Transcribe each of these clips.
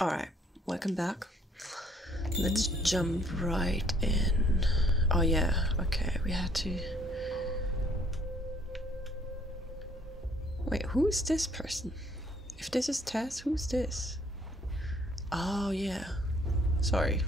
Alright, welcome back. Let's jump right in. Oh yeah, okay, we had to... Wait, who is this person? If this is Tess, who's this? Oh yeah, sorry.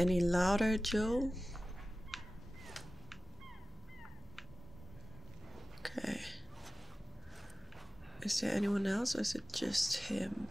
any louder, Joe? Okay. Is there anyone else or is it just him?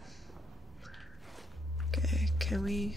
Okay, can we...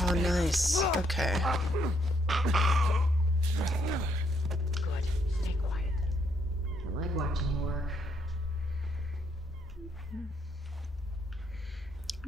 Oh, nice. Okay.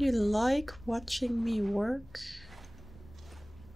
You like watching me work?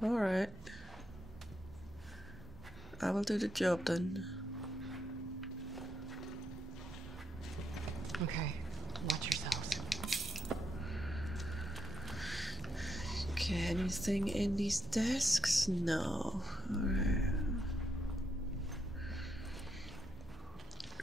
Alright. I will do the job then. Okay. Watch yourselves. Okay, anything in these desks? No. Alright.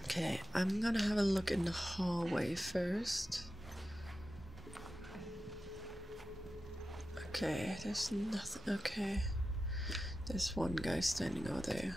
Okay, I'm gonna have a look in the hallway first. Okay, there's nothing. Okay. There's one guy standing over there.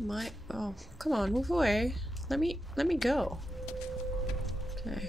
My oh, come on, move away. Let me let me go. Okay.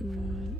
Mm,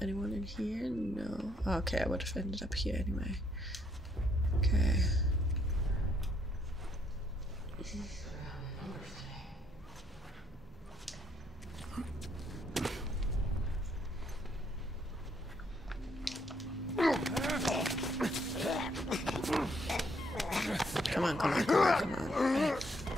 anyone in here? No. Oh, okay, I would have ended up here anyway. Okay. Come on, come on, come on,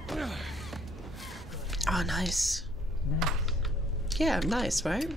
come on. Oh, nice. Yeah, nice, right?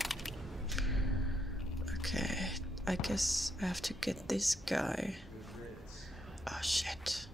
Okay, I guess I have to get this guy. Oh shit.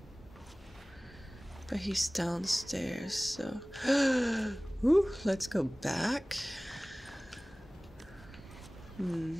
But he's downstairs, so. Ooh, let's go back. Hmm.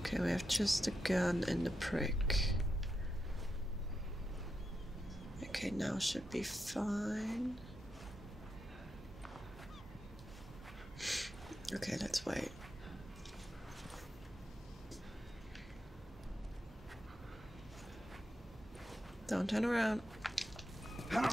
Okay, we have just a gun and a prick. Okay, now should be fine. Okay, let's wait. Don't turn around. Fuck.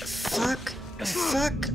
Fuck. Fuck.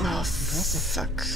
Oh, fuck.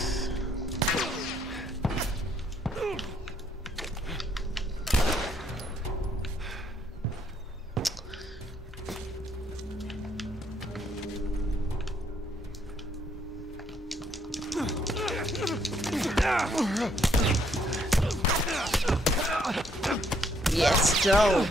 Yes, Joe.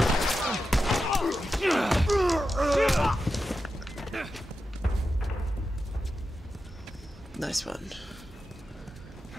Nice one.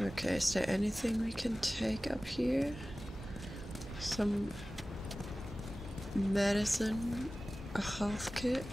Okay, is there anything we can take up here? Some medicine, a health kit,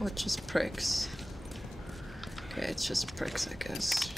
or just pricks? Okay, it's just pricks, I guess.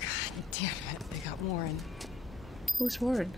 God damn it. They got Warren. Who's Warren?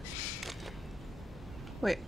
Wait,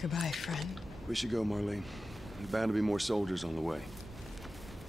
Goodbye, friend. We should go, Marlene. There's bound to be more soldiers on the way.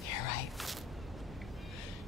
You're right.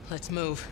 Let's move.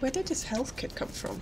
where did this health kit come from?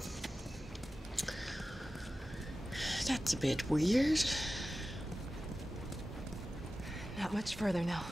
That's a bit weird. Not much further now.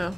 Oh.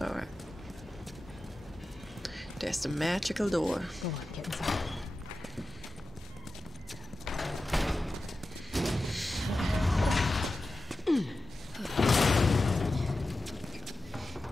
Alright. There's the magical door. Go on, get inside.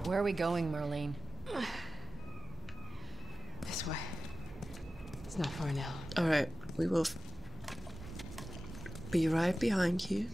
Where are we going, Marlene? This way. It's not far now. Alright, we will be right behind you.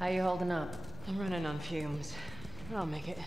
How you holding up? I'm running on fumes, but I'll make it.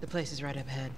The place is right up ahead.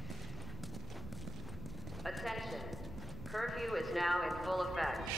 Attention. Curfew is now in full effect.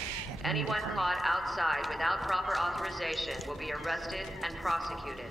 Anyone caught outside without proper authorization will be arrested and prosecuted.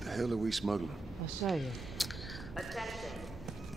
The hell are we smuggling? I'll show you. Attention.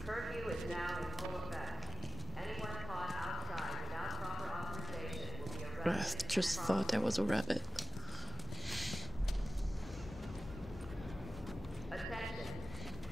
Curfew is now in full effect. Anyone caught outside without proper authorization will be I just thought that was a rabbit. Attention.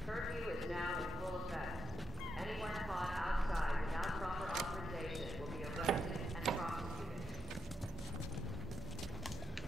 Curfew is now in full effect. Anyone caught outside without proper authorization will be arrested and prosecuted.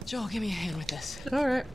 Joel, give me a hand with this. Alright.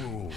Whoa.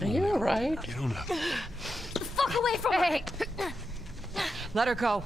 Are you alright? Get on up. Fuck away from hey. Let her go.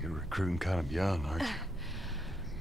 You're recruiting kind of young, aren't you?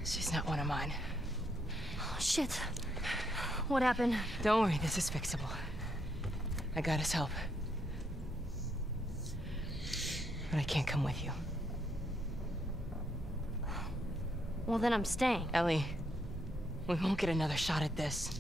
She's not one of mine. Oh, Shit. What happened? Don't worry, this is fixable. I got his help. But I can't come with you. Well, then I'm staying. Ellie, we won't get another shot at this.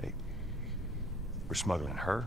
Hey, we're smuggling her?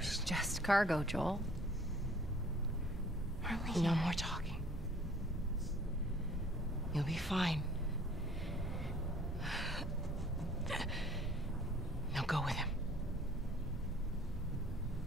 Just cargo, Joel. No more talking. You'll be fine. Now go with him.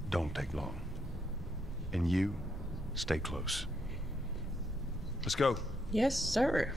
Don't take long. And you, stay close. Let's go. Yes, sir.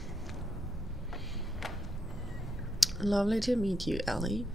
Lovely to meet you, Ellie.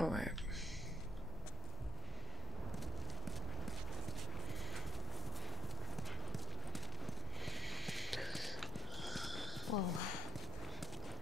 Alright. Whoa.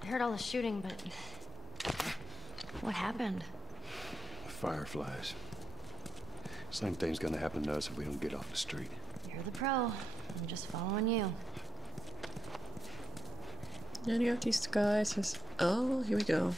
I heard all the shooting, but. What happened? The fireflies. Same thing's gonna happen to us if we don't get off the street. You're the pro. I'm just following you. Any of these guys has. Oh, here we go.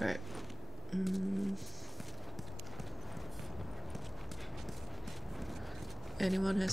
Right. Mm.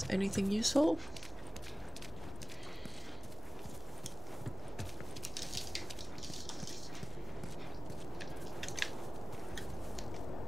Anything useful?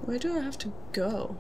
Where do I have to go?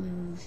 Mm.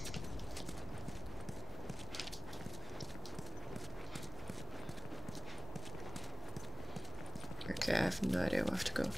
Okay, I have no idea where I have to go.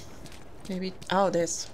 Maybe. Oh, this.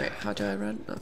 Wait, how do I run? Oh,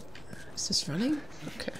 is this running? Okay.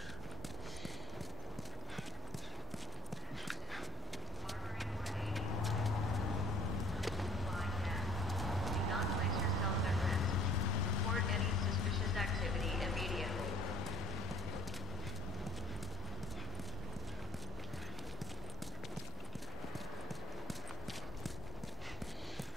Do not place yourself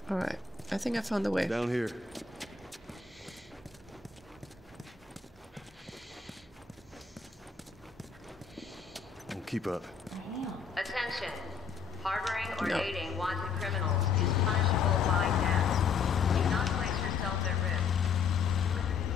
Alright, I found the way. Down here. Don't keep up. Attention. Harboring or No. aiding wanted criminals is punishable by death. Do not place yourself at risk.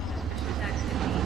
Suspicious activity.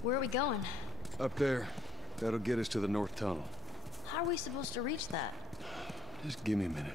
Where are we going? Up there. That'll get us to the north tunnel. How are we supposed to reach that? Just give me a minute.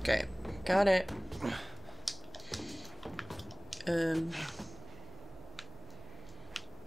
Okay, got it. Um,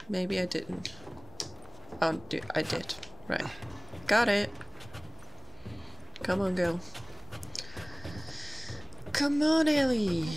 maybe I didn't. Oh, do I did. Right, got it. Come on, girl. Come on, Ellie.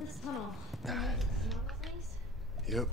This tunnel. things? Yep.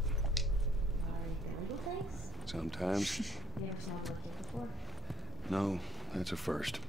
Illegal things? Sometimes. You ever smelled like before? No, that's a first.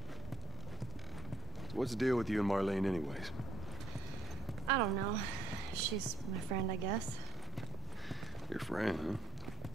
What's the deal with you and Marlene anyways? I don't know. She's my friend, I guess. Your friend, huh?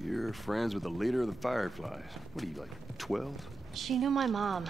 You're friends with the leader of the Fireflies. What are you, like, 12? She knew my mom,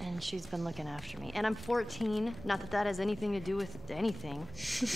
and she's been looking after me. And I'm 14. Not that that has anything to do with anything.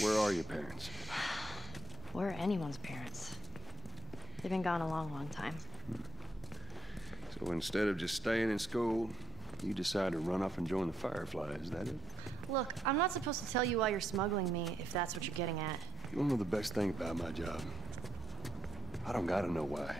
Where are your parents? Where are anyone's parents. They've been gone a long, long time. So instead of just staying in school, you decide to run off and join the Fireflies, is that it? Look, I'm not supposed to tell you why you're smuggling me, if that's what you're getting at. You wanna know the best thing about my job? I don't gotta know why.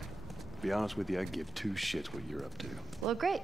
Be honest with you, I give two shits what you're up to. Well, great.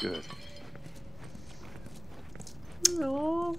Good. No.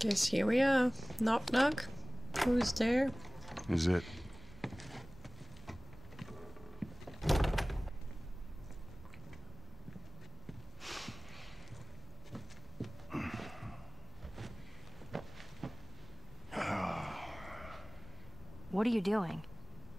Guess here we are. Knock knock. Who's there? Is it? You doing?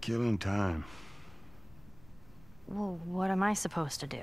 Killing time. Well, what am I supposed to do?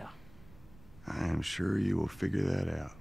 I am sure you will figure that out.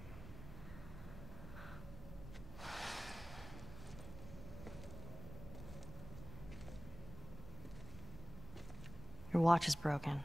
Your watch is broken.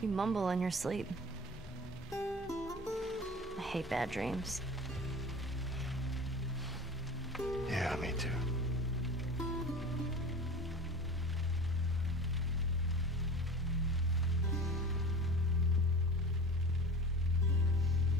You mumble in your sleep. I hate bad dreams. Yeah, me too.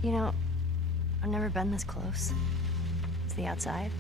You know, I've never been this close. To the outside.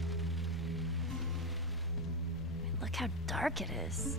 I mean, look how dark it is.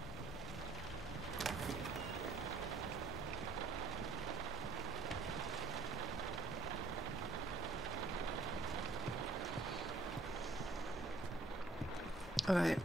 Alright.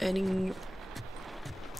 Any.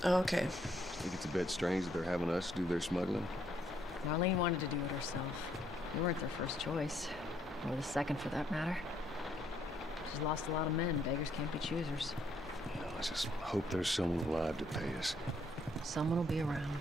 Oh, okay. Think it's a bit strange that they're having us do their smuggling? Marlene wanted to do it herself. We weren't their first choice. Or the second for that matter. She's lost a lot of men. Beggars can't be choosers. You know, let's just hope there's someone alive to pay us. Someone will be around.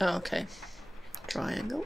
Oh, okay. Triangle.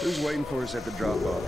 Who's waiting for us at the drop-off?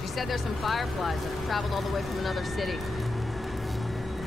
She said there's some fireflies that have traveled all the way from another city.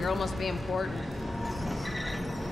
Girl must be important.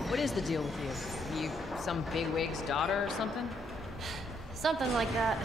What is the deal with you? Are you some bigwig's daughter or something? Something like that.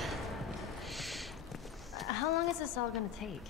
How long is this all gonna take?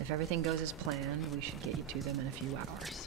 If everything goes as planned, we should get you to them in a few hours.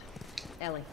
Ellie,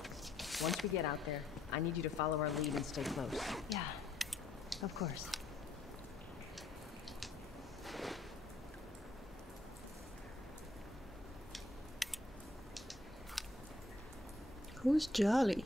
once we get out there, I need you to follow our lead and stay close. Yeah, of course. Who's Jolly?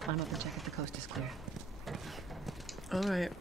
Climb up and check if the coast is clear. Alright.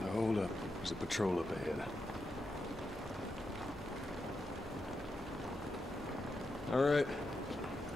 Now hold up. There's a patrol up ahead. All right.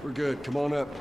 We're good. Come on up.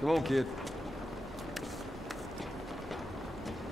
Come on, kid.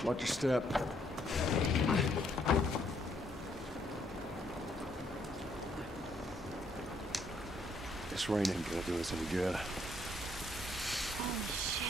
Watch your step. This rain ain't gonna do us any good. Holy shit.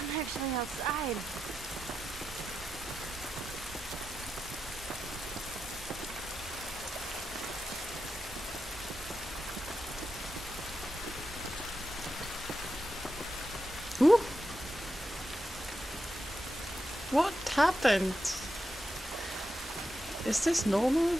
I'm actually outside. Ooh. What happened? Is this normal?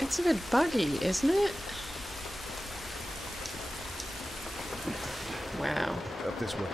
It's a bit buggy, isn't it? Wow. Up this way.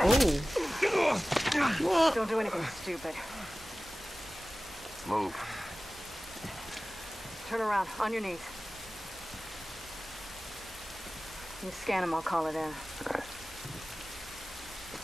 Oh. Don't do anything stupid. Move. Turn around, on your knees. You scan him, I'll call it in.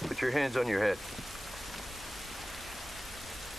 Put your hands on your head.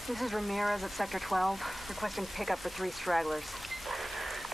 This is Ramirez at Sector 12, requesting pickup for three stragglers.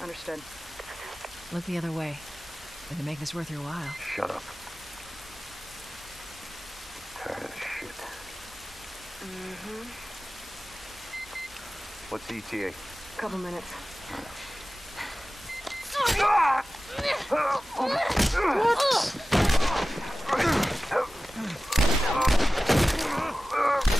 Understood. Look the other way. Gonna make this worth your while. Shut up. Tired of shit. Mm-hmm. What's the ETA? Couple minutes.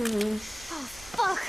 Oh fuck!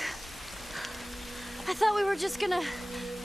I thought we were just gonna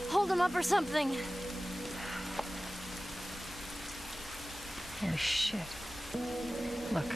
hold him up or something. Oh, shit. Look.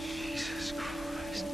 Jesus Christ.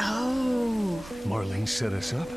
Oh. Marlene set us up?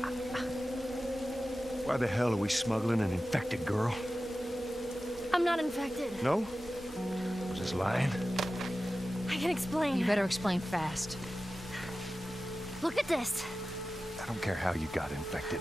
Why the hell are we smuggling an infected girl? I'm not infected. No? Was this lying? I can explain. You better explain fast. Look at this. I don't care how you got infected.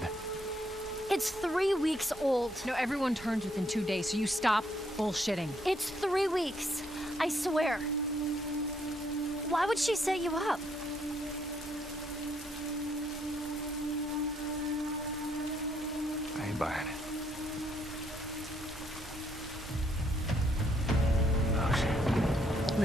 It's three weeks old. No, everyone turns within two days, so you stop bullshitting. It's three weeks. I swear. Why would she set you up?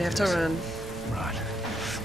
We have to run. Run.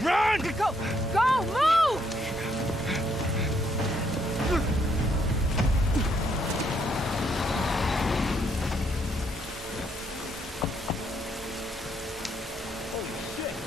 Run! Go! Go! Move!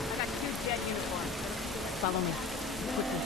I got two dead uniforms. Follow me. Quickly.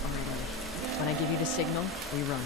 All right, Ellie. When I give you the signal, we run.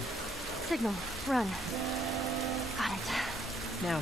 Signal. Run. Now,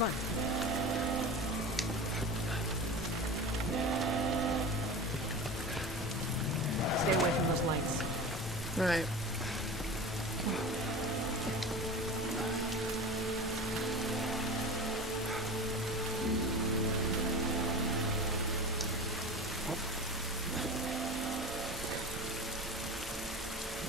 run. Stay away from those lights. Right.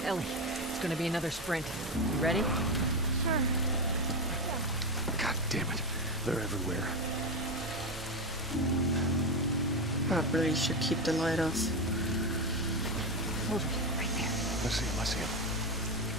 Ellie, it's gonna be another sprint. You ready? Probably should keep the light off. Soldiers, right there. I see him, I see him.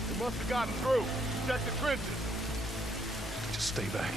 They must have gotten through. Check the trenches. Just stay back.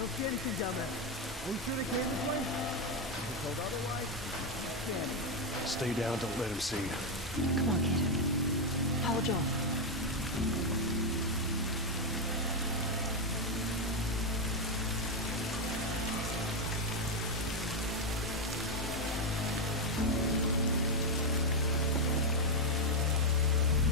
Don't see anything down there. Are we sure they came this way? We're told otherwise. Keep scanning. Stay down, don't let him see you. Come on, kid. Follow Joel.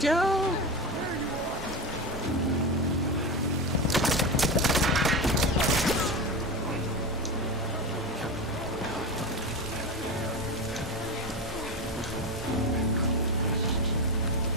Go.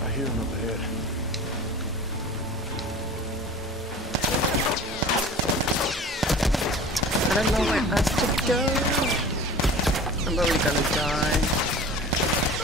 I hear him up ahead. I don't know where have to go. I'm probably gonna die.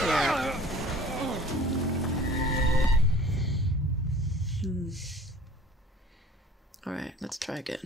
Yeah. Let's try again.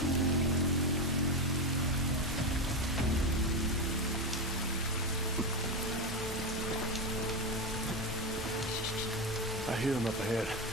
I hear him up ahead.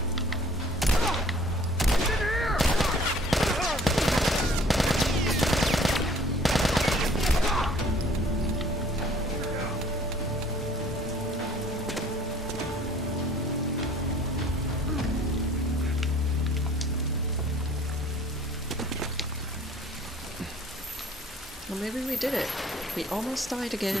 Well, maybe we did it. We almost died again.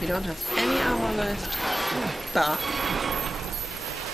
We don't have any ammo left. But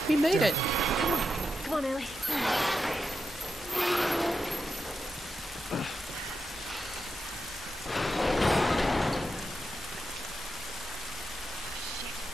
we made it. Come on, Ellie. Shit,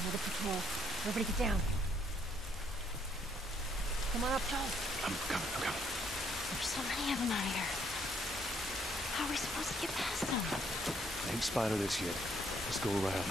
another patrol. Everybody get down. Come on up, Joel. I'm coming, I'm coming. There's so many of them out here. How are we supposed to get past them? I Ain't spotted this yet. Let's go around.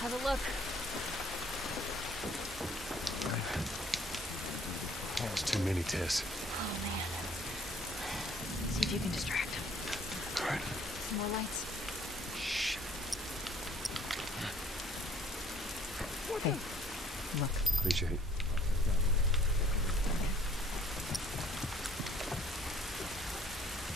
Have a look. That's too many tests. Oh, man. See if you can distract them. All right. Some more lights. Shh. Hey, look. Appreciate it.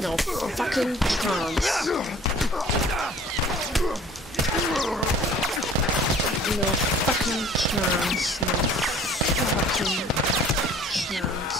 No fucking chance. No fucking chance. No fucking chance.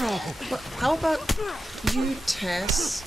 Well, how about you, Tess?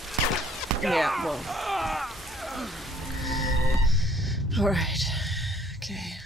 Yeah, well. Alright. Okay.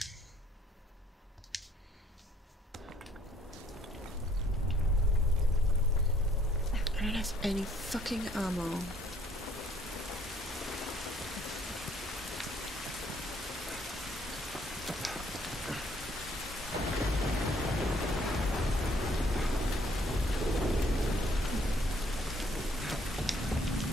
I don't have any fucking ammo.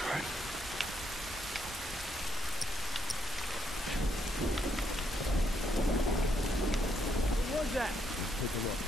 All right. What was that? Let's take a look.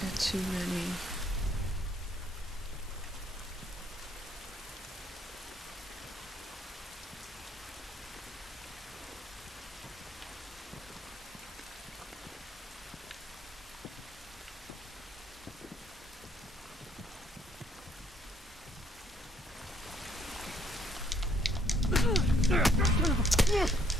There are too many.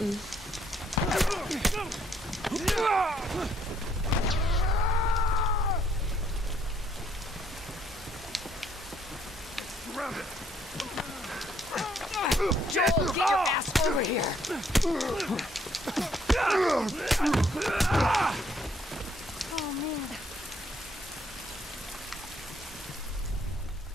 Ah,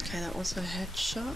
Okay, that was a headshot.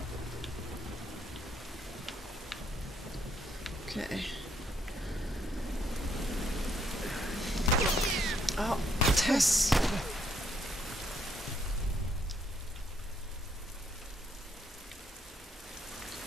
Okay. Oh, Tess!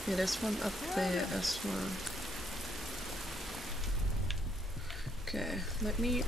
Yeah, there's one up there as well. Okay, let me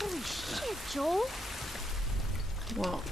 Holy shit, Joel. well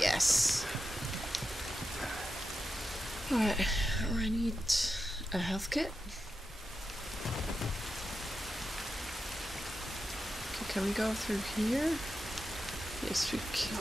Yes. Alright, I need a health kit. Okay, can we go through here? Yes, we can.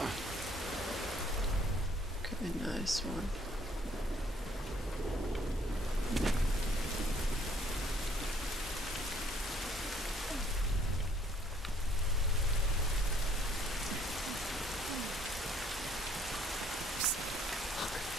Okay, nice one.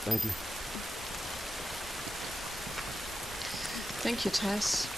Thank you. Thank you, Tess.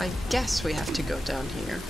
I guess we have to go down here.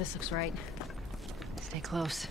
This looks right. Stay close.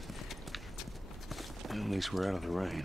At least we're out of the rain.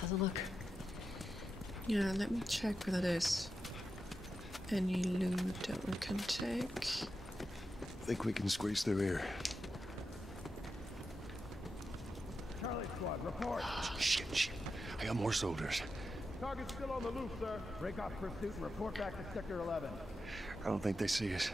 How's it look? Yeah, let me check where that is. any loot that we can take. I think we can squeeze through here. Charlie Squad, report. Ah, shit, shit. I got more soldiers. Target's still on the loose, sir. Break off pursuit and report back to Sector 11. I don't think they see us.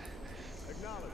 Acknowledge.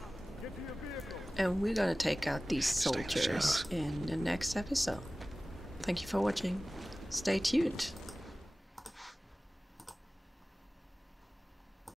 Get to your vehicle. And we're gonna take out these Stay the soldiers in the next episode. Thank you for watching. Stay tuned.